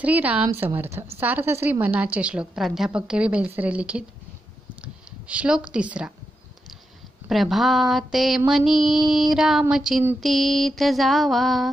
श्रीराम समर्थ सार्थ श्री मनाचे श्लोक प्राध्यापक के बेलसरे लिखित. श्लोक तिसरा. प्रभाते मनी राम चिंतित जावा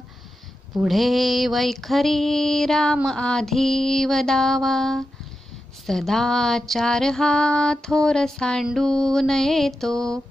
पुढे वैखरी राम आधी वदावा सदाचार हा थोर सांडून येतो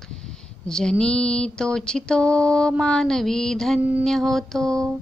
जनी तोचितो मानवी धन्य होतो.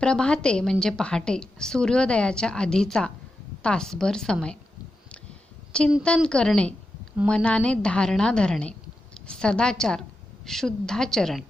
प्रभाते म्हणजे पहाटे सूर्योदयाच्या आधीचा तासभर समय. चिंतन करणे मनाने धारणा धरणे सदाचार शुद्धाचरण.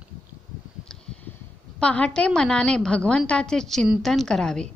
पहाटे मनाने भगवंताचे चिंतन करावे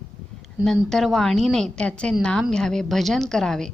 नंतर वाणीने त्याचे नाम घ्यावे भजन करावे.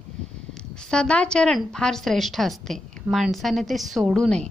सदाचरण फार श्रेष्ठ असते माणसाने ते सोडू नये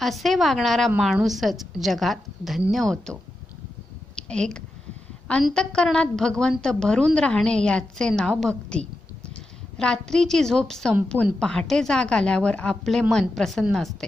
असे वागणारा माणूसच जगात धन्य होतो. एक अंतःकरणात भगवंत भरून राहणे याचे नाव भक्ती. रात्रीची झोप संपून पहाटे जाग आल्यावर आपले मन प्रसन्न असते.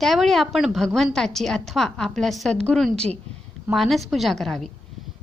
त्यावेळी आपण भगवंताची अथवा आपल्या सद्गुरूंची मानसपूजा करावी.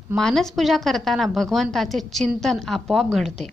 मानसपूजा करताना भगवंताचे चिंतन आपोआप घडते.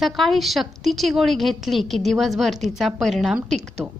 सकाळी शक्तीची गोळी घेतली की दिवसभर तिचा परिणाम टिकतो.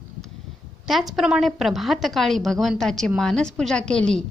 त्याचप्रमाणे प्रभातकाळी भगवंताची मानसपूजा केली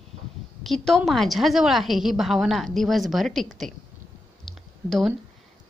की तो माझ्याजवळ आहे ही भावना दिवसभर टिकते. दोन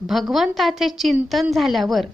भगवंताचे चिंतन झाल्यावर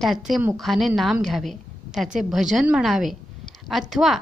त्याचे मुखाने नाम घ्यावे त्याचे भजन म्हणावे अथवा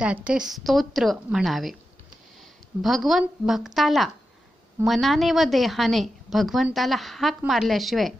त्याचे स्तोत्र म्हणावे. भगवंत भक्ताला मनाने व देहाने भगवंताला हाक मारल्याशिवाय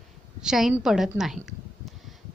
चैन पडत नाही.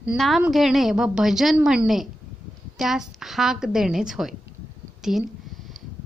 नाम घेणे व भजन म्हणणे त्यास हाक देणेच होय. तीन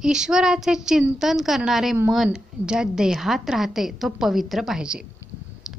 ईश्वराचे चिंतन करणारे मन ज्या देहात राहते तो पवित्र पाहिजे.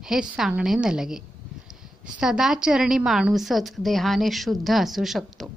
हे सांगणे न लगे. सदाचरणी माणूसच देहाने शुद्ध असू शकतो.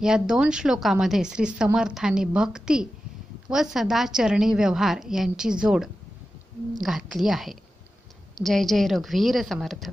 या दोन श्लोकामध्ये श्री समर्थाने भक्ती व सदाचरणी व्यवहार यांची जोड घातली आहे. जय जय रघुवीर समर्थ.